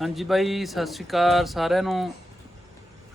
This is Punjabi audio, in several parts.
ਹਾਂਜੀ ਬਾਈ, ਸਤਿ ਸ਼੍ਰੀ ਅਕਾਲ ਸਾਰਿਆਂ ਨੂੰ।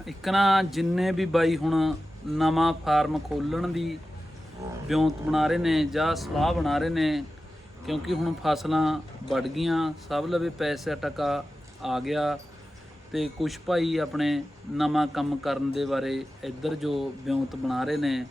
ਇੱਕ ਨਾ ਜਿੰਨੇ ਵੀ ਬਾਈ ਹੁਣ ਨਵਾਂ ਫਾਰਮ ਖੋਲਣ ਦੀ ਵਿਉਂਤ ਬਣਾ ਰਹੇ ਨੇ ਜਾਂ ਸਲਾਹ ਬਣਾ ਰਹੇ ਨੇ, ਕਿਉਂਕਿ ਹੁਣ ਫਸਲਾਂ ਵੱਢ ਗਈਆਂ, ਸਭ ਲਵੇ ਪੈਸਾ ਟਕਾ ਆ ਗਿਆ ਤੇ ਕੁਝ ਭਾਈ ਆਪਣੇ ਨਵਾਂ ਕੰਮ ਕਰਨ ਦੇ ਬਾਰੇ ਇੱਧਰ ਜੋ ਵਿਉਂਤ ਬਣਾ ਰਹੇ ਨੇ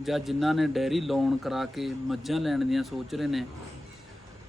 ਜਾਂ ਜਿਨ੍ਹਾਂ ਨੇ ਡੈਰੀ ਲੋਨ ਕਰਾ ਕੇ ਮੱਝਾਂ ਲੈਣ ਦੀਆਂ ਸੋਚ ਰਹੇ ਨੇ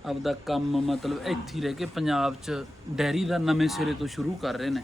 ਆਪਦਾ ਕੰਮ ਮਤਲਬ ਇੱਥੇ ਰਹਿ ਕੇ ਪੰਜਾਬ 'ਚ ਡੈਰੀ ਦਾ ਨਵੇਂ ਸਿਰੇ ਤੋਂ ਸ਼ੁਰੂ ਕਰ ਰਹੇ ਨੇ।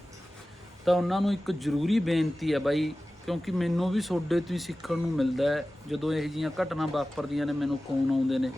ਤਾਂ ਉਹਨਾਂ ਨੂੰ ਇੱਕ ਜ਼ਰੂਰੀ ਬੇਨਤੀ ਹੈ ਬਾਈ, ਕਿਉਂਕਿ ਮੈਨੂੰ ਵੀ ਤੁਹਾਡੇ ਤੋਂ ਹੀ ਸਿੱਖਣ ਨੂੰ ਮਿਲਦਾ ਹੈ, ਜਦੋਂ ਇਹੋ ਜਿਹੀਆਂ ਘਟਨਾ ਵਾਪਰਦੀਆਂ ਨੇ, ਮੈਨੂੰ ਫੋਨ ਆਉਂਦੇ ਨੇ।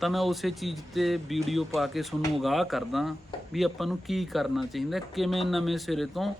ਤਾਂ ਮੈਂ ਉਸੇ ਚੀਜ਼ ਤੇ ਵੀਡੀਓ ਪਾ ਕੇ ਤੁਹਾਨੂੰ ਉਗਾਹ ਕਰਦਾ ਵੀ ਆਪਾਂ ਨੂੰ ਕੀ ਕਰਨਾ ਚਾਹੀਦਾ, ਕਿਵੇਂ ਨਵੇਂ ਸਿਰੇ ਤੋਂ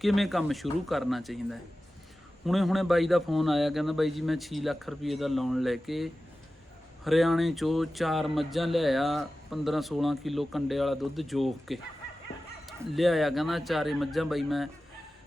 ਕਿਵੇਂ ਕੰਮ ਸ਼ੁਰੂ ਕਰਨਾ ਚਾਹੀਦਾ। ਹੁਣੇ ਹੁਣੇ ਬਾਈ ਦਾ ਫੋਨ ਆਇਆ, ਕਹਿੰਦਾ ਬਾਈ ਜੀ ਮੈਂ 6 ਲੱਖ ਰੁਪਏ ਦਾ ਲੋਨ ਲੈ ਕੇ ਹਰਿਆਣੇ ਚੋਂ ਚਾਰ ਮੱਝਾਂ ਲਿਆਇਆ 15 16 ਕਿਲੋ ਕੰਡੇ ਵਾਲਾ ਦੁੱਧ ਜੋਖ ਕੇ। ਲਿਆਇਆ, ਕਹਿੰਦਾ ਚਾਰੇ ਮੱਝਾਂ ਬਾਈ, ਮੈਂ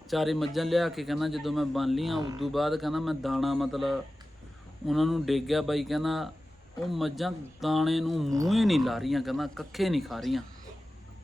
ਚਾਰੇ ਮੱਝਾਂ ਲਿਆ ਕੇ ਕਹਿੰਦਾ ਜਦੋਂ ਮੈਂ ਬੰਨ ਲੀਆਂ ਉਦੋਂ ਬਾਅਦ ਕਹਿੰਦਾ ਮੈਂ ਦਾਣਾ ਮਤਲਬ ਉਹਨਾਂ ਨੂੰ ਡੇਗਿਆ ਬਾਈ, ਕਹਿੰਦਾ ਉਹ ਮੱਝਾਂ ਦਾਣੇ ਨੂੰ ਮੂੰਹ ਹੀ ਨਹੀਂ ਲਾ ਰਹੀਆਂ, ਕਹਿੰਦਾ ਕੱਖੇ ਨਹੀਂ ਖਾ ਰਹੀਆਂ।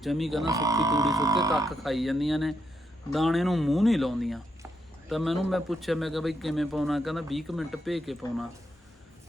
ਜਮੀ ਕਹਿੰਦਾ ਸੁੱਕੀ ਤੂੜੀ ਸੁੱਕੇ ਕੱਖ ਖਾਈ ਜਾਂਦੀਆਂ ਨੇ, ਦਾਣੇ ਨੂੰ ਮੂੰਹ ਨਹੀਂ ਲਾਉਂਦੀਆਂ। ਤਾਂ ਮੈਨੂੰ ਮੈਂ ਪੁੱਛਿਆ, ਮੈਂ ਕਿਹਾ ਬਈ ਕਿਵੇਂ ਪਾਉਣਾ? ਕਹਿੰਦਾ 20 ਕੁ ਮਿੰਟ ਭੇ ਕੇ ਪਾਉਣਾ।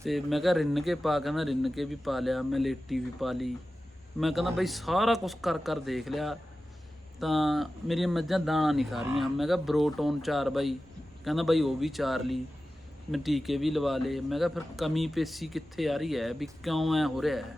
ਤੇ ਮੈਂ ਕਿਹਾ ਰਿੰਨ ਕੇ ਪਾ ਕਹਿੰਦਾ ਰਿੰਨ ਕੇ ਵੀ ਪਾ ਲਿਆ, ਮੈਂ ਲੇਟੀ ਵੀ ਪਾ ਲਈ। ਮੈਂ ਕਹਿੰਦਾ ਬਈ ਸਾਰਾ ਕੁਝ ਕਰ ਕਰ ਦੇਖ ਲਿਆ, ਤਾਂ ਮੇਰੀਆਂ ਮੱਝਾਂ ਦਾਣਾ ਨਹੀਂ ਖਾ ਰਹੀਆਂ। ਮੈਂ ਕਿਹਾ ਬਰੋਟੋਨ ਚਾਰ ਬਾਈ। ਕਹਿੰਦਾ ਬਾਈ ਉਹ ਵੀ ਚਾਰ ਲਈ, ਮੈਂ ਟੀਕੇ ਵੀ ਲਵਾ ਲਏ। ਮੈਂ ਕਿਹਾ ਫਿਰ ਕਮੀ ਪੇਸੀ ਕਿੱਥੇ ਆ ਰਹੀ ਹੈ? ਵੀ ਕਿਉਂ ਐ ਹੋ ਰਿਹਾ ਹੈ?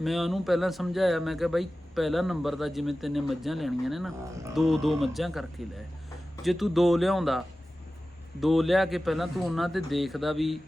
ਮੈਂ ਉਹਨੂੰ ਪਹਿਲਾਂ ਸਮਝਾਇਆ, ਮੈਂ ਕਿਹਾ ਬਾਈ ਪਹਿਲਾ ਨੰਬਰ ਦਾ ਜਿਵੇਂ ਤੈਨੇ ਮੱਝਾਂ ਲੈਣੀਆਂ ਨੇ ਨਾ, ਦੋ ਦੋ ਮੱਝਾਂ ਕਰਕੇ ਲੈ। ਜੇ ਤੂੰ ਦੋ ਲਿਆਉਂਦਾ, ਦੋ ਲਿਆ ਕੇ ਪਹਿਲਾਂ ਤੂੰ ਉਹਨਾਂ ਤੇ ਦੇਖਦਾ ਵੀ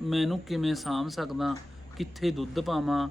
ਮੈਂ ਇਹਨੂੰ ਕਿਵੇਂ ਸਾਂਭ ਸਕਦਾ? ਕਿੱਥੇ ਦੁੱਧ ਪਾਵਾਂ?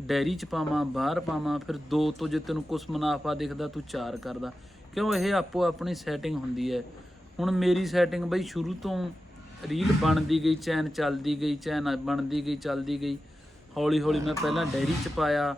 ਡੈਰੀ ਚ ਪਾਵਾਂ? ਬਾਹਰ ਪਾਵਾਂ? ਫਿਰ ਦੋ ਤੋਂ ਜੇ ਤੈਨੂੰ ਕੁਛ ਮੁਨਾਫਾ ਦਿਖਦਾ, ਤੂੰ ਚਾਰ ਕਰਦਾ। ਕਿਉਂ ਇਹ ਆਪੋ ਆਪਣੀ ਸੈਟਿੰਗ ਹੁੰਦੀ ਹੈ? ਹੁਣ ਮੇਰੀ ਸੈਟਿੰਗ ਬਈ ਸ਼ੁਰੂ ਤੋਂ ਰੀਲ ਬਣਦੀ ਗਈ ਚੈਨ ਚੱਲਦੀ ਗਈ ਚੈਨ ਬਣਦੀ ਗਈ, ਚੱਲਦੀ ਗਈ। ਹੌਲੀ ਹੌਲੀ ਮੈਂ ਪਹਿਲਾਂ ਡੈਰੀ ਚ ਪਾਇਆ,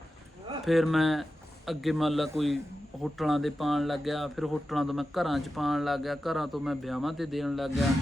ਫਿਰ ਮੈਂ ਅੱਗੇ ਮੰਨ ਲਾ ਕੋਈ ਹੋਟਲਾਂ ਦੇ ਪਾਣ ਲੱਗ ਗਿਆ ਫਿਰ ਹੋਟਲਾਂ ਤੋਂ ਮੈਂ ਘਰਾਂ 'ਚ ਪਾਣ ਲੱਗ ਗਿਆ ਘਰਾਂ ਤੋਂ ਮੈਂ ਵਿਆਹਾਂ ਤੇ ਦੇਣ ਲੱਗ ਗਿਆ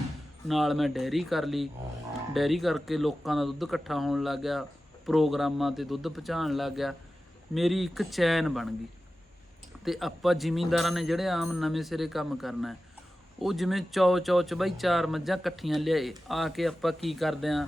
ਨਾਲ ਮੈਂ ਡੈਰੀ ਕਰ ਲਈ। ਡੈਰੀ ਕਰਕੇ ਲੋਕਾਂ ਦਾ ਦੁੱਧ ਇਕੱਠਾ ਹੋਣ ਲੱਗ ਗਿਆ। ਪ੍ਰੋਗਰਾਮਾਂ ਤੇ ਦੁੱਧ ਪਹੁੰਚਾਉਣ ਲੱਗ ਗਿਆ। ਮੇਰੀ ਇੱਕ ਚੈਨ ਬਣ ਗਈ। ਤੇ ਆਪਾਂ ਜ਼ਿਮੀਂਦਾਰਾਂ ਨੇ ਜਿਹੜੇ ਆਮ ਨਵੇਂ ਸਿਰੇ ਕੰਮ ਕਰਨਾ ਹੈ, ਉਹ ਜਿਵੇਂ ਚੌ ਚੌ ਚ ਬਾਈ ਚਾਰ ਮੱਝਾਂ ਇਕੱਠੀਆਂ ਲਿਆਏ, ਆ ਕੇ ਆਪਾਂ ਕੀ ਕਰਦੇ ਆ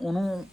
ਉਹਨੂੰ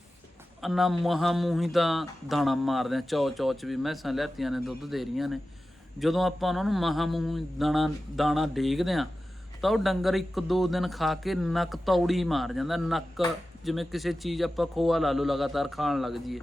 ਅੰਨਾ ਮਹਾ ਮੂੰਹੀ ਤਾਂ ਦਾਣਾ ਮਾਰਦੇ ਆ ਚੌ ਚੌ ਚ ਵੀ ਮੈਸਾਂ ਲਿਆਤੀਆਂ ਨੇ, ਦੁੱਧ ਦੇ ਰਹੀਆਂ ਨੇ। ਜਦੋਂ ਆਪਾਂ ਉਹਨਾਂ ਨੂੰ ਮਹਾ ਮੂੰਹੀ ਦਾਣਾ ਦਾਣਾ ਡੇਗਦੇ ਆ ਤਾਂ ਉਹ ਡੰਗਰ ਇੱਕ ਦੋ ਦਿਨ ਖਾ ਕੇ ਨੱਕ ਤੌੜੀ ਮਾਰ ਜਾਂਦਾ। ਨੱਕ ਜਿਵੇਂ ਕਿਸੇ ਚੀਜ਼ ਆਪਾਂ ਖੋਆ ਲਾ ਲਓ ਲਗਾਤਾਰ ਖਾਣ ਲੱਗ ਜੀਏ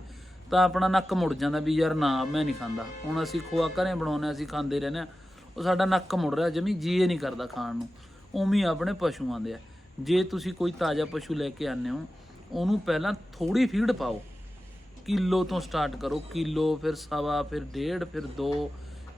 ਤਾਂ ਆਪਣਾ ਨੱਕ ਮੁੜ ਜਾਂਦਾ ਵੀ ਯਾਰ ਨਾ ਮੈਂ ਨਹੀਂ ਖਾਂਦਾ। ਹੁਣ ਅਸੀਂ ਖੋਆ ਘਰੇ ਬਣਾਉਂਦੇ ਹਾਂ, ਅਸੀਂ ਖਾਂਦੇ ਰਹਿੰਦੇ ਆ ਉਹ ਸਾਡਾ ਨੱਕ ਮੁੜ ਰਿਹਾ ਜਮੀ ਜੀਏ ਨਹੀਂ ਕਰਦਾ ਖਾਣ ਨੂੰ। ਉਵੇਂ ਆਪਣੇ ਪਸ਼ੂਆਂ ਦੇ ਆ। ਜੇ ਤੁਸੀਂ ਕੋਈ ਤਾਜ਼ਾ ਪਸ਼ੂ ਲੈ ਕੇ ਆਨੇ ਹੋ ਉਹਨੂੰ ਪਹਿਲਾਂ ਥੋੜੀ ਫੀਡ ਪਾਓ। ਕਿਲੋ ਤੋਂ ਸਟਾਰਟ ਕਰੋ ਕਿਲੋ ਫਿਰ ਸਵਾ ਫਿਰ ਡੇਢ ਫਿਰ 2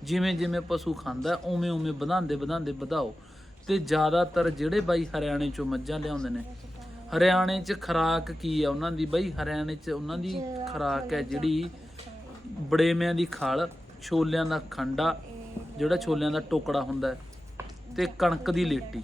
ਜਿਵੇਂ ਜਿਵੇਂ ਪਸ਼ੂ ਖਾਂਦਾ ਉਵੇਂ ਉਵੇਂ ਵਧਾਉਂਦੇ ਵਧਾਉਂਦੇ ਵਧਾਓ। ਤੇ ਜ਼ਿਆਦਾਤਰ ਜਿਹੜੇ ਬਾਈ ਹਰਿਆਣੇ ਚੋਂ ਮੱਝਾਂ ਲਿਆਉਂਦੇ ਨੇ ਹਰਿਆਣੇ 'ਚ ਖਰਾਕ ਕੀ ਆ ਉਹਨਾਂ ਦੀ ਬਾਈ? ਹਰਿਆਣੇ 'ਚ ਉਹਨਾਂ ਦੀ ਖਰਾਕ ਹੈ ਜਿਹੜੀ ਬੜੇਮਿਆਂ ਦੀ ਖਲ ਛੋਲਿਆਂ ਦਾ ਖੰਡਾ ਜਿਹੜਾ ਛੋਲਿਆਂ ਦਾ ਟੋਕੜਾ ਹੁੰਦਾ ਹੈ, ਤੇ ਕਣਕ ਦੀ ਲੇਟੀ।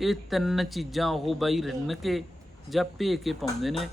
ਇਹ ਤਿੰਨ ਚੀਜ਼ਾਂ ਉਹ ਬਾਈ ਰਿੰਨ ਕੇ ਜਾਂ ਭੇ ਕੇ ਪਾਉਂਦੇ ਨੇ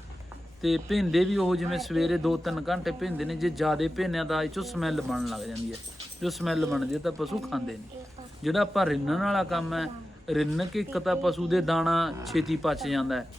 ਤੇ ਭਿੰਦੇ ਵੀ ਉਹ ਜਿਵੇਂ ਸਵੇਰੇ 2-3 ਘੰਟੇ ਭਿੰਦੇ ਨੇ ਜੇ ਜ਼ਿਆਦਾ ਭਿੰਨਿਆ ਤਾਂ ਇਹ ਚੋਂ ਸਮੈਲ ਬਣਨ ਲੱਗ ਜਾਂਦੀ ਹੈ। ਜੋ ਸਮੈਲ ਬਣਦੀ ਹੈ ਤਾਂ ਪਸ਼ੂ ਖਾਂਦੇ ਨੇ। ਜਿਹੜਾ ਆਪਾਂ ਰਿੰਨਣ ਵਾਲਾ ਕੰਮ ਹੈ ਰਿੰਨ ਕੇ ਇੱਕ ਤਾਂ ਪਸ਼ੂ ਦੇ ਦਾਣਾ ਛੇਤੀ ਪਚ ਜਾਂਦਾ ਹੈ।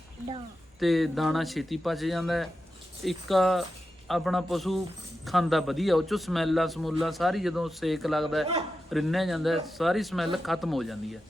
ਤੇ ਦਾਣਾ ਛੇਤੀ ਪਚ ਜਾਂਦਾ ਹੈ। ਇੱਕ ਆਪਣਾ ਪਸ਼ੂ ਖਾਂਦਾ ਵਧੀਆ ਉਹ ਚੋਂ ਸਮੈਲਾਂ ਸਮੂਲਾਂ ਸਾਰੀ ਜਦੋਂ ਸੇਕ ਲੱਗਦਾ ਹੈ, ਰਿੰਨਿਆ ਜਾਂਦਾ ਸਾਰੀ ਸਮੈਲ ਖਤਮ ਹੋ ਜਾਂਦੀ ਹੈ।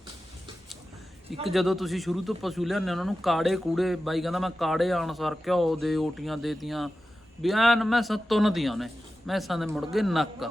ਇੱਕ ਜਦੋਂ ਤੁਸੀਂ ਸ਼ੁਰੂ ਤੋਂ ਪਸ਼ੂ ਲਿਆਉਂਦੇ ਉਹਨਾਂ ਨੂੰ ਕਾੜੇ ਕੂੜੇ ਬਾਈ ਕਹਿੰਦਾ ਮੈਂ ਕਾੜੇ ਆਨਸਰ ਘਿਓ ਦੇ ਓਟੀਆਂ ਦੇਤੀਆਂ। ਬਿਆਨ ਮੈਂ ਸਤੋਂ ਦੀਆਂ ਨੇ ਮੈਸਾਂ ਦੇ ਮੁੜ ਗਏ ਨੱਕ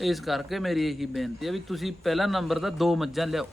ਇਸ ਕਰਕੇ ਮੇਰੀ ਇਹੀ ਬੇਨਤੀ ਹੈ ਵੀ ਤੁਸੀਂ ਪਹਿਲਾ ਨੰਬਰ ਦਾ ਦੋ ਮੱਝਾਂ ਲਿਆਓ।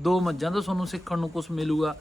ਦੋ ਮੱਝਾਂ ਤੋਂ ਤੁਹਾਨੂੰ ਸਿੱਖਣ ਨੂੰ ਕੁਝ ਮਿਲੂਗਾ।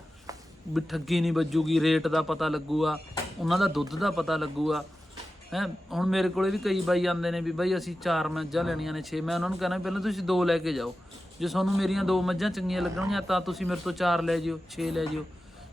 ਵੀ ਠੱਗੀ ਨਹੀਂ ਵੱਜੂਗੀ, ਰੇਟ ਦਾ ਪਤਾ ਲੱਗੂਗਾ, ਉਹਨਾਂ ਦਾ ਦੁੱਧ ਦਾ ਪਤਾ ਲੱਗੂਗਾ। ਹੈ, ਹੁਣ ਮੇਰੇ ਕੋਲੇ ਵੀ ਕਈ ਬਾਈ ਆਉਂਦੇ ਨੇ ਵੀ ਬਾਈ ਅਸੀਂ ਚਾਰ ਮੱਝਾਂ ਲੈਣੀਆਂ ਨੇ 6 ਮੈਂ ਉਹਨਾਂ ਨੂੰ ਕਹਿੰਦਾ ਵੀ ਪਹਿਲਾਂ ਤੁਸੀਂ ਦੋ ਲੈ ਕੇ ਜਾਓ। ਜੇ ਤੁਹਾਨੂੰ ਮੇਰੀਆਂ ਦੋ ਮੱਝਾਂ ਚੰਗੀਆਂ ਲੱਗਣਗੀਆਂ ਤਾਂ ਤੁਸੀਂ ਮੇਰੇ ਤੋਂ ਚਾਰ ਲੈ ਜਿਓ 6 ਲੈ ਜਿਓ।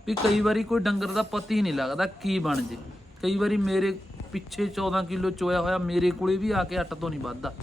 ਵੀ ਕਈ ਵਾਰੀ ਕੋਈ ਡੰਗਰ ਦਾ ਪਤਾ ਹੀ ਨਹੀਂ ਲੱਗਦਾ ਕੀ ਬਣ ਜੇ। ਕਈ ਵਾਰੀ ਮੇਰੇ ਪਿੱਛੇ 14 ਕਿਲੋ ਚੋਇਆ ਹੋਇਆ ਮੇਰੇ ਕੋਲੇ ਵੀ ਆ ਕੇ ਅੱਟ ਤੋਂ ਨਹੀਂ ਵੱਧਦਾ।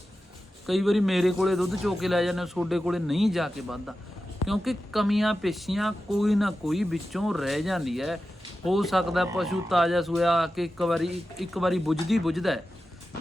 ਕਈ ਵਾਰੀ ਮੇਰੇ ਕੋਲੇ ਦੁੱਧ ਚੋ ਕੇ ਲੈ ਜਾਂਦੇ ਹੋ, ਤੁਹਾਡੇ ਕੋਲੇ ਨਹੀਂ ਜਾ ਕੇ ਵੱਧਦਾ। ਕਿਉਂਕਿ ਕਮੀਆਂ ਪੇਸ਼ੀਆਂ ਕੋਈ ਨਾ ਕੋਈ ਵਿੱਚੋਂ ਰਹਿ ਜਾਂਦੀ ਹੈ। ਹੋ ਸਕਦਾ ਪਸ਼ੂ ਤਾਜ਼ਾ ਸੂਇਆ ਆ ਕੇ ਇੱਕ ਵਾਰੀ ਇੱਕ ਵਾਰੀ ਬੁਝਦੀ ਬੁਝਦਾ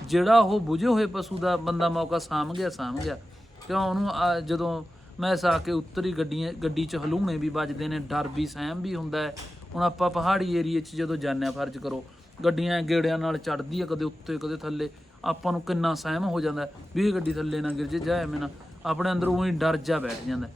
ਜਿਹੜਾ ਉਹ ਬੁਝੇ ਹੋਏ ਪਸ਼ੂ ਦਾ ਬੰਦਾ ਮੌਕਾ ਸਾਂਭ ਗਿਆ ਸਾਂਭ ਗਿਆ। ਕਿਉਂ ਉਹਨੂੰ ਆ ਜਦੋਂ ਮੈਂ ਸਾ ਕੇ ਉੱਤਰੀ ਗੱਡੀਆਂ ਗੱਡੀ 'ਚ ਹਲੂਣੇ ਵੀ ਵੱਜਦੇ ਨੇ ਡਰ ਵੀ ਸਹਿਮ ਵੀ ਹੁੰਦਾ ਹੁਣ ਆਪਾਂ ਪਹਾੜੀ ਏਰੀਏ 'ਚ ਜਦੋਂ ਜਾਂਦੇ ਹਾਂ ਫਰਜ਼ ਕਰੋ ਗੱਡੀਆਂ ਗੇੜਿਆਂ ਨਾਲ ਚੜਦੀ ਆ ਕਦੇ ਉੱਤੇ ਕਦੇ ਥੱਲੇ। ਆਪਾਂ ਨੂੰ ਕਿੰਨਾ ਸਹਿਮ ਹੋ ਜਾਂਦਾ ਵੀ ਇਹ ਗੱਡੀ ਥੱਲੇ ਨਾ ਗਿਰ ਜੇ, ਜਾਂ ਐਵੇਂ ਨਾ। ਆਪਣੇ ਅੰਦਰ ਉਹੀ ਡਰ ਜਾ ਬੈਠ ਜਾਂਦਾ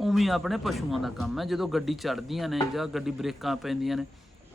ਉਵੇਂ ਆਪਣੇ ਪਸ਼ੂਆਂ ਦਾ ਕੰਮ ਹੈ। ਜਦੋਂ ਗੱਡੀ ਚੜਦੀਆਂ ਨੇ ਜਾਂ ਗੱਡੀ ਬ੍ਰੇਕਾਂ ਪੈਂਦੀਆਂ ਨੇ,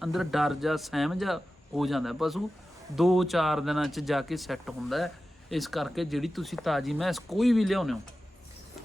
ਅੰਦਰ ਡਰ ਜਾ ਸਹਿਮ ਜਾ ਹੋ ਜਾਂਦਾ ਪਸ਼ੂ 2-4 ਦਿਨਾਂ 'ਚ ਜਾ ਕੇ ਸੈੱਟ ਹੁੰਦਾ ਇਸ ਕਰਕੇ ਜਿਹੜੀ ਤੁਸੀਂ ਤਾਜੀ ਮੈਂਸ ਕੋਈ ਵੀ ਲਿਆਉਂਦੇ ਹੋ,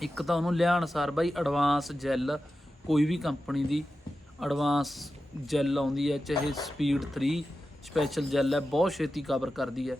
ਇੱਕ ਤਾਂ ਉਹਨੂੰ ਲਿਆਉਣ ਸਾਰ ਬਾਈ ਐਡਵਾਂਸ ਜੈਲ ਕੋਈ ਵੀ ਕੰਪਨੀ ਦੀ ਐਡਵਾਂਸ ਜੈਲ ਆਉਂਦੀ ਹੈ। ਚਾਹੇ ਸਪੀਡ 3 ਸਪੈਸ਼ਲ ਜੈਲ ਹੈ, ਬਹੁਤ ਛੇਤੀ ਕਵਰ ਕਰਦੀ ਹੈ।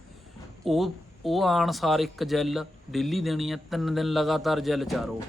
ਉਹ ਉਹ ਆਉਣ ਸਾਰ ਇੱਕ ਜੈਲ ਡੇਲੀ ਦੇਣੀ ਹੈ, ਤਿੰਨ ਦਿਨ ਲਗਾਤਾਰ ਜੈਲ ਚਾਰੋ ਉਹ।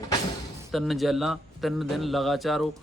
ਤਿੰਨ ਜੈਲਾਂ, ਤਿੰਨ ਦਿਨ ਲਗਾਤਾਰੋ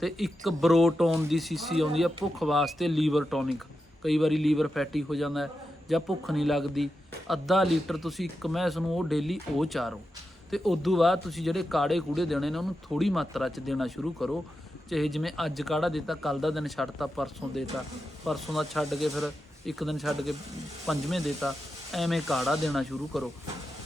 ਤੇ ਇੱਕ ਬਰੋਟੋਨ ਦੀ ਸੀਸੀ ਆਉਂਦੀ ਹੈ, ਭੁੱਖ ਵਾਸਤੇ ਲੀਵਰ ਟੋਨਿਕ। ਕਈ ਵਾਰੀ ਲੀਵਰ ਫੈਟੀ ਹੋ ਜਾਂਦਾ ਹੈ ਜਾਂ ਭੁੱਖ ਨਹੀਂ ਲੱਗਦੀ। ਅੱਧਾ ਲੀਟਰ ਤੁਸੀਂ ਇੱਕ ਮੈਸ ਨੂੰ ਉਹ ਡੇਲੀ ਉਹ ਚਾਰੋ। ਤੇ ਉਦੋਂ ਬਾਅਦ ਤੁਸੀਂ ਜਿਹੜੇ ਕਾੜੇ ਕੂੜੇ ਦੇਣੇ ਨੇ, ਉਹਨੂੰ ਥੋੜੀ ਮਾਤਰਾ 'ਚ ਦੇਣਾ ਸ਼ੁਰੂ ਕਰੋ। ਚਾਹੇ ਜਿਵੇਂ ਅੱਜ ਕਾੜਾ ਦਿੱਤਾ ਕੱਲ ਦਾ ਦਿਨ ਛੱਡਤਾ, ਪਰਸੋਂ ਦੇਤਾ। ਪਰਸੋਂ ਦਾ ਛੱਡ ਕੇ ਫਿਰ ਇੱਕ ਦਿਨ ਛੱਡ ਕੇ ਪੰਜਵੇਂ ਦੇਤਾ। ਐਵੇਂ ਕਾੜਾ ਦੇਣਾ ਸ਼ੁਰੂ ਕਰੋ।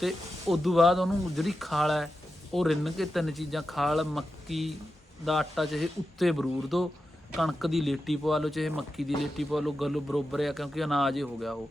ਤੇ ਤੋਂ ਬਾਅਦ ਉਹਨੂੰ ਜਿਹੜੀ ਖਾਲ ਹੈ, ਉਹ ਰਿੰਨ ਕੇ ਤਿੰਨ ਚੀਜ਼ਾਂ, ਖਾਲ, ਮੱਕੀ ਦਾ ਆਟਾ ਚਾਹੇ ਉੱਤੇ ਬਰੂਰ ਦੋ, ਕਣਕ ਦੀ ਲੇਟੀ ਪਵਾ ਲਓ, ਚਾਹੇ ਮੱਕੀ ਦੀ ਲੇਟੀ ਪਵਾ ਲਓ, ਗੱਲ ਬਰੋਬਰ ਆ, ਕਿਉਂਕਿ ਅਨਾਜ ਹੀ ਹੋ ਗਿਆ ਉਹ।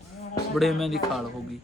ਬੜੇਵੇਂ ਦੀ ਖਾਲ ਹੋ ਗਈ।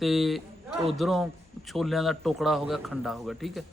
ਤੇ ਉਧਰੋਂ ਛੋਲਿਆਂ ਦਾ ਟੁਕੜਾ ਹੋ ਗਿਆ, ਖੰਡਾ ਹੋ ਗਿਆ, ਠੀਕ ਹੈ।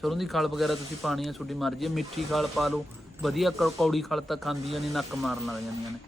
ਸਰੋਂ ਦੀ ਖਾਲ ਵਗੈਰਾ ਤੁਸੀਂ ਪਾਣੀ ਆ ਤੁਹਾਡੀ ਮਰਜ਼ੀ ਹੈ। ਮਿੱਠੀ ਖਾਲ ਪਾ ਲਓ। ਵਧੀਆ ਕੌ- ਕੌੜੀ ਖਾਲ ਤਾਂ ਖਾਂਦੀਆਂ ਨਹੀਂ ਨੱਕ ਮਾਰਨ ਲੱਗ ਜਾਂਦੀਆਂ ਨੇ।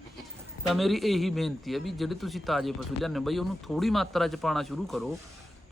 ਤਾਂ ਮੇਰੀ ਇਹੀ ਬੇਨਤੀ ਹੈ ਵੀ ਜਿਹੜੇ ਤੁਸੀਂ ਤਾਜ਼ੇ ਪਸ਼ੂ ਲਿਆਉਂਦੇ ਹੋ ਬਈ, ਉਹਨੂੰ ਥੋੜੀ ਮਾਤਰਾ 'ਚ ਪਾਣਾ ਸ਼ੁਰੂ ਕਰੋ।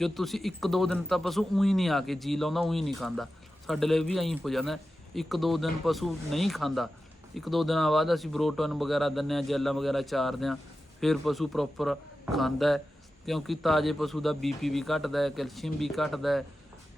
ਜੋ ਤੁਸੀਂ ਇੱਕ ਦੋ ਦਿਨ ਤਾਂ ਪਸ਼ੂ ਉਹੀ ਨਹੀਂ ਆ ਕੇ ਜੀ ਲਾਉਂਦਾ, ਉਹੀ ਨਹੀਂ ਖਾਂਦਾ। ਸਾਡੇ ਲਈ ਵੀ ਐਂ ਹੋ ਜਾਂਦਾ, ਇੱਕ ਦੋ ਦਿਨ ਪਸ਼ੂ ਨਹੀਂ ਖਾਂਦਾ। ਇੱਕ ਦੋ ਦਿਨਾਂ ਬਾਅਦ ਅਸੀਂ ਬਰੋਟਨ ਵਗੈਰਾ ਦਿੰਦੇ ਹਾਂ, ਜੈਲਾਂ ਵਗੈਰਾ ਚਾਰਦੇ ਹਾਂ, ਫਿਰ ਪਸ਼ੂ ਪ੍ਰੋਪਰ ਖਾਂਦਾ ਹੈ। ਕਿਉਂਕਿ ਤਾਜ਼ੇ ਪਸ਼ੂ ਦਾ ਬੀਪੀ ਵੀ ਘਟਦਾ ਹੈ, ਕੈਲਸ਼ੀਅਮ ਵੀ ਘਟਦਾ ਹੈ,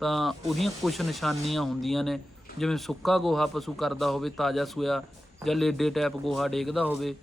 ਤਾਂ ਉਹਦੀਆਂ ਕੁਝ ਨਿਸ਼ਾਨੀਆਂ ਹੁੰਦੀਆਂ ਨੇ। ਜਿਵੇਂ ਸੁੱਕਾ ਗੋਹਾ ਪਸ਼ੂ ਕਰਦਾ ਹੋਵੇ, ਤਾਜ਼ਾ ਸੂਇਆ ਜਾਂ ਲੇਡੇ ਟੈਪ ਗੋਹਾ ਡੇਗਦਾ ਹੋਵੇ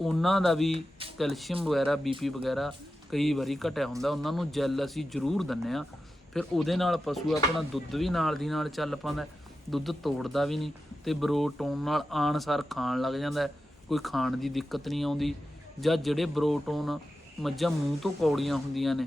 ਉਹਨਾਂ ਦਾ ਵੀ ਕੈਲਸ਼ੀਅਮ ਵਗੈਰਾ ਬੀਪੀ ਵਗੈਰਾ ਕਈ ਵਾਰੀ ਘਟਿਆ ਹੁੰਦਾ। ਉਹਨਾਂ ਨੂੰ ਜੈਲ ਅਸੀਂ ਜ਼ਰੂਰ ਦਿੰਨੇ ਆ ਫਿਰ ਉਹਦੇ ਨਾਲ ਪਸ਼ੂ ਆਪਣਾ ਦੁੱਧ ਵੀ ਨਾਲ ਦੀ ਨਾਲ ਚੱਲ ਪਾਉਂਦਾ ਦੁੱਧ ਤੋੜਦਾ ਵੀ ਨਹੀਂ ਤੇ ਬਰੋਟੋਨ ਨਾਲ ਆਨਸਾਰ ਖਾਣ ਲੱਗ ਜਾਂਦਾ ਕੋਈ ਖਾਣ ਦੀ ਦਿੱਕਤ ਨਹੀਂ ਆਉਂਦੀ ਜਾਂ ਜਿਹੜੇ ਬਰੋਟੋਨ ਮੱਝਾਂ ਮੂੰਹ ਤੋਂ ਕੌੜੀਆਂ ਹੁੰਦੀਆਂ ਨੇ,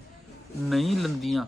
ਨਹੀਂ ਲੰਦੀਆਂ,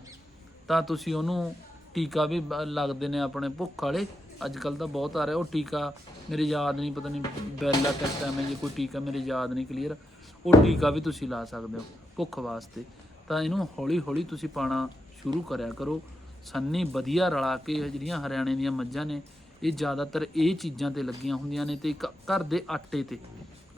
ਤਾਂ ਤੁਸੀਂ ਉਹਨੂੰ ਟੀਕਾ ਵੀ ਲੱਗਦੇ ਨੇ ਆਪਣੇ ਭੁੱਖ ਵਾਲੇ। ਅੱਜ ਕੱਲ ਤਾਂ ਬਹੁਤ ਆ ਰਿਹਾ। ਉਹ ਟੀਕਾ ਮੇਰੇ ਯਾਦ ਨਹੀਂ, ਪਤਾ ਨਹੀਂ, ਬੈਲਾ ਟੈਸਟ ਐਵੇਂ ਜੇ ਕੋਈ ਟੀਕਾ ਮੇਰੇ ਯਾਦ ਨਹੀਂ ਕਲੀਅਰ ਉਹ ਟੀਕਾ ਵੀ ਤੁਸੀਂ ਲਾ ਸਕਦੇ ਹੋ ਭੁੱਖ ਵਾਸਤੇ। ਤਾਂ ਇਹਨੂੰ ਹੌਲੀ ਹੌਲੀ ਤੁਸੀਂ ਪਾਣਾ ਸ਼ੁਰੂ ਕਰਿਆ ਕਰੋ। ਸੰਨੀ ਵਧੀਆ ਰਲਾ ਕੇ ਇਹ ਜਿਹੜੀਆਂ ਹਰਿਆਣੇ ਦੀਆਂ ਮੱਝਾਂ ਨੇ, ਇਹ ਜ਼ਿਆਦਾਤਰ ਇਹ ਚੀਜ਼ਾਂ ਤੇ ਲੱਗੀਆਂ ਹੁੰਦੀਆਂ ਨੇ ਤੇ ਇੱਕ ਘਰ ਦੇ ਆਟੇ ਤੇ।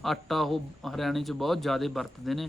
ਆਟਾ ਉਹ ਹਰਿਆਣੇ 'ਚ ਬਹੁਤ ਜ਼ਿਆਦਾ ਵਰਤਦੇ ਨੇ।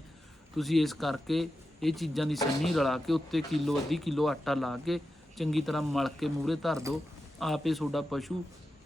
ਤੁਸੀਂ ਇਸ ਕਰਕੇ ਇਹ ਚੀਜ਼ਾਂ ਦੀ ਸੰਨੀ ਰਲਾ ਕੇ ਉੱਤੇ ਕਿਲੋ, ਅੱਧੀ ਕਿਲੋ ਆਟਾ ਲਾ ਕੇ ਚੰਗੀ ਤਰ੍ਹਾਂ ਮਲ ਕੇ ਮੂਰੇ ਧਰ ਦਿਓ। ਆਪੇ ਤੁਹਾਡਾ ਪਸ਼ੂ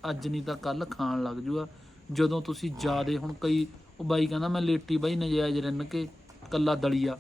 ਅੱਜ ਨਹੀਂ ਤਾਂ ਕੱਲ ਖਾਣ ਲੱਗ ਜੂਗਾ। ਜਦੋਂ ਤੁਸੀਂ ਜਿਆਦੇ ਹੁਣ ਕਈ, ਉਹ ਬਾਈ ਕਹਿੰਦਾ ਮੈਂ ਲੇਟੀ ਬਾਈ ਨਜਾਇਜ਼ ਰਿੰਨ ਕੇ, ਕੱਲਾ ਦਲੀਆ,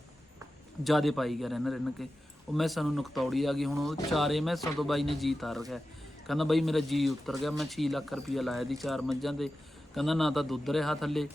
ਜਿਆਦੇ ਪਾਈ ਗਿਆ ਰਿੰਨ ਰਿੰਨ ਕੇ। ਉਹ ਮੈਂ ਸਾਨੂੰ ਨੁਕਤੌੜੀ ਆ ਗਈ, ਹੁਣ ਉਹ ਚਾਰੇ ਮੈਸਾਂ ਤੋਂ ਬਾਈ ਨੇ ਜੀ ਤਾਰ ਰੱਖਿਆ ਕਹਿੰਦਾ ਬਾਈ ਮੇਰਾ ਜੀ ਉਤਰ ਗਿਆ, ਮੈਂ 6 ਲੱਖ ਰੁਪਈਆ ਲਾਇਆ ਦੀ ਚਾਰ ਮੱਝਾਂ ਦੇ ਕਹਿੰਦਾ ਨਾ ਤਾਂ ਦੁੱਧ ਰਿਹਾ ਥੱਲੇ,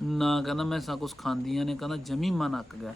ਨਾ ਕਹਿੰਦਾ ਮੈਸਾਂ ਕੁਛ ਖਾਂਦੀਆਂ ਨੇ, ਕਹਿੰਦਾ ਜਮੀ ਮਨ ਅੱਕ ਗਿਆ।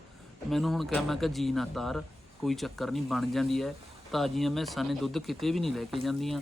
ਮੈਨੂੰ ਹੁਣ ਕਿਹਾ, ਮੈਂ ਕਿਹਾ ਜੀ ਨਾ ਤਾਰ, ਕੋਈ ਚੱਕਰ ਨਹੀਂ, ਬਣ ਜਾਂਦੀ ਹੈ। ਤਾਜ਼ੀਆਂ ਮੈਸਾਂ ਨੇ ਦੁੱਧ ਕਿਤੇ ਵੀ ਨਹੀਂ ਲੈ ਕੇ ਜਾਂਦੀਆਂ।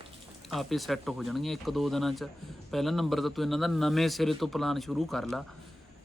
ਆਪੇ ਸੈੱਟ ਹੋ ਜਾਣਗੀਆਂ ਇੱਕ ਦੋ ਦਿਨਾਂ 'ਚ। ਪਹਿਲਾ ਨੰਬਰ ਤਾਂ ਤੂੰ ਇਹਨਾਂ ਦਾ ਨਵੇਂ ਸਿਰੇ ਤੋਂ ਪਲਾਨ ਸ਼ੁਰੂ ਕਰ ਲਾ।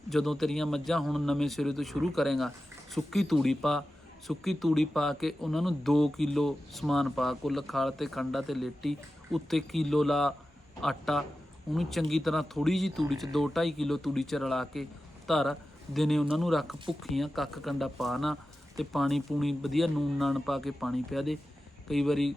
ਜਦੋਂ ਤੇਰੀਆਂ ਮੱਝਾਂ ਹੁਣ ਨਵੇਂ ਸਿਰੇ ਤੋਂ ਸ਼ੁਰੂ ਕਰੇਗਾ, ਸੁੱਕੀ ਤੂੜੀ ਪਾ। ਸੁੱਕੀ ਤੂੜੀ ਪਾ ਕੇ ਉਹਨਾਂ ਨੂੰ 2 ਕਿਲੋ ਸਮਾਨ ਪਾ, ਕੁੱਲ ਖਾਲ ਤੇ ਖੰਡਾ ਤੇ ਲੇਟੀ, ਉੱਤੇ ਕਿਲੋ ਲਾ ਆਟਾ। ਉਹਨੂੰ ਚੰਗੀ ਤਰ੍ਹਾਂ ਥੋੜੀ ਜੀ ਤੂੜੀ ਚ 2.5 ਕਿਲੋ ਤੂੜੀ ਚ ਰਲਾ ਕੇ ਧਰ। ਦਿਨੇ ਉਹਨਾਂ ਨੂੰ ਰੱਖ ਭੁੱਖੀਆਂ ਕੱਖ ਕੰਡਾ ਪਾ ਨਾ ਤੇ ਪਾਣੀ ਪੂਣੀ ਵਧੀਆ ਨੂਨ ਨਾਨ ਪਾ ਕੇ ਪਾਣੀ ਪਿਆ ਦੇ। ਕਈ ਵਾਰੀ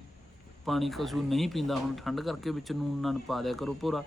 ਪਾਣੀ ਕਸੂ ਨਹੀਂ ਪੀਂਦਾ, ਹੁਣ ਠੰਡ ਕਰਕੇ ਵਿੱਚ ਨੂਨ ਨਾਲ ਪਾ ਦਿਆ ਕਰੋ ਭੋਰਾ।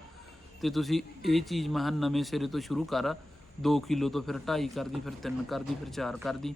ਤੇ ਤੁਸੀਂ ਇਹ ਚੀਜ਼ ਮਹਾਂ ਨਵੇਂ ਸਿਰੇ ਤੋਂ ਸ਼ੁਰੂ ਕਰ 2 ਕਿਲੋ ਤੋਂ ਫਿਰ 2.5 ਕਰਦੀ, ਫਿਰ 3 ਕਰਦੀ, ਫਿਰ 4 ਕਰਦੀ।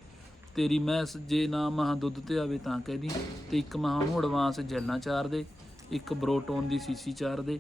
ਤੇਰੀ ਮੈਸ ਜੇ ਨਾ ਮਹਾਂ ਦੁੱਧ ਤੇ ਆਵੇ ਤਾਂ ਕਹਿਦੀ ਤੇ ਇੱਕ ਮਹਾਂ ਉਹਨੂੰ ਐਡਵਾਂਸ ਜੈਲਾਂ ਚਾਰ ਦੇ, ਇੱਕ ਬਰੋਟੋਨ ਦੀ ਸੀਸੀ ਚਾਰ ਦੇ।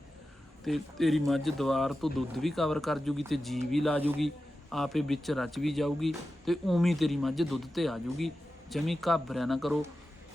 ਤੇ ਤੇਰੀ ਮੱਝ ਦੁਆਰ ਤੋਂ ਦੁੱਧ ਵੀ ਕਵਰ ਕਰ ਜੂਗੀ ਤੇ ਜੀ ਵੀ ਲਾ ਜੂਗੀ, ਆਪੇ ਵਿੱਚ ਰਚ ਵੀ ਜਾਊਗੀ ਤੇ ਉਵੇਂ ਤੇਰੀ ਮੱਝ ਦੁੱਧ ਤੇ ਆ ਜੂਗੀ। ਜਮੀ ਘਾਬਰਿਆ ਨਾ ਕਰੋ।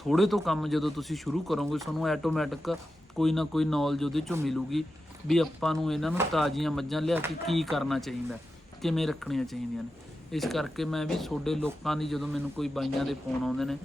ਥੋੜੇ ਤੋਂ ਕੰਮ ਜਦੋਂ ਤੁਸੀਂ ਸ਼ੁਰੂ ਕਰੋਗੇ, ਤੁਹਾਨੂੰ ਆਟੋਮੈਟਿਕ ਕੋਈ ਨਾ ਕੋਈ ਨੌਲੇਜ ਉਹਦੇ ਚੋਂ ਮਿਲੂਗੀ ਵੀ ਆਪਾਂ ਨੂੰ ਇਹਨਾਂ ਨੂੰ ਤਾਜ਼ੀਆਂ ਮੱਝਾਂ ਲਿਆ ਕੇ ਕੀ ਕਰਨਾ ਚਾਹੀਦਾ, ਕਿਵੇਂ ਰੱਖਣੀਆਂ ਚਾਹੀਦੀਆਂ ਨੇ। ਇਸ ਕਰਕੇ ਮੈਂ ਵੀ ਤੁਹਾਡੇ ਲੋਕਾਂ ਦੀ ਜਦੋਂ ਮੈਨੂੰ ਕੋਈ ਬਾਈਆਂ ਦੇ ਫੋਨ ਆਉਂਦੇ ਨੇ,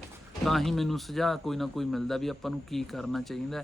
ਤਾਂ ਹੀ ਮੈਨੂੰ ਸੁਝਾਅ ਕੋਈ ਨਾ ਕੋਈ ਮਿਲਦਾ ਵੀ ਆਪਾਂ ਨੂੰ ਕੀ ਕਰਨਾ ਚਾਹੀਦਾ।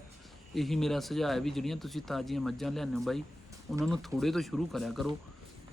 ਇਹੀ ਮੇਰਾ ਸੁਝਾਅ ਹੈ ਵੀ ਜਿਹੜੀਆਂ ਤੁਸੀਂ ਤਾਜ਼ੀਆਂ ਮੱਝਾਂ ਲਿਆਉਂਦੇ ਹੋ ਬਾਈ, ਉਹਨਾਂ ਨੂੰ ਥੋੜੇ ਤੋਂ ਸ਼ੁਰੂ ਕਰਿਆ ਕਰੋ।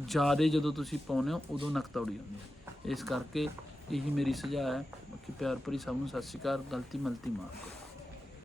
ਜਿਆਦੇ ਜਦੋਂ ਤੁਸੀਂ ਪਾਉਂਦੇ ਹੋ, ਉਦੋਂ ਨਕਤੌੜੀ ਹੁੰਦੀ ਹੈ। ਇਸ ਕਰਕੇ ਇਹੀ ਮੇਰੀ ਸੁਝਾਅ ਹੈ ਕਿ ਪਿਆਰ ਭਰੀ ਸਭ ਨੂੰ ਸਤਿ ਸ਼੍ਰੀ ਅਕਾਲ, ਗਲਤੀ ਮਲਤੀ ਮਾਫ ਕਰੋ।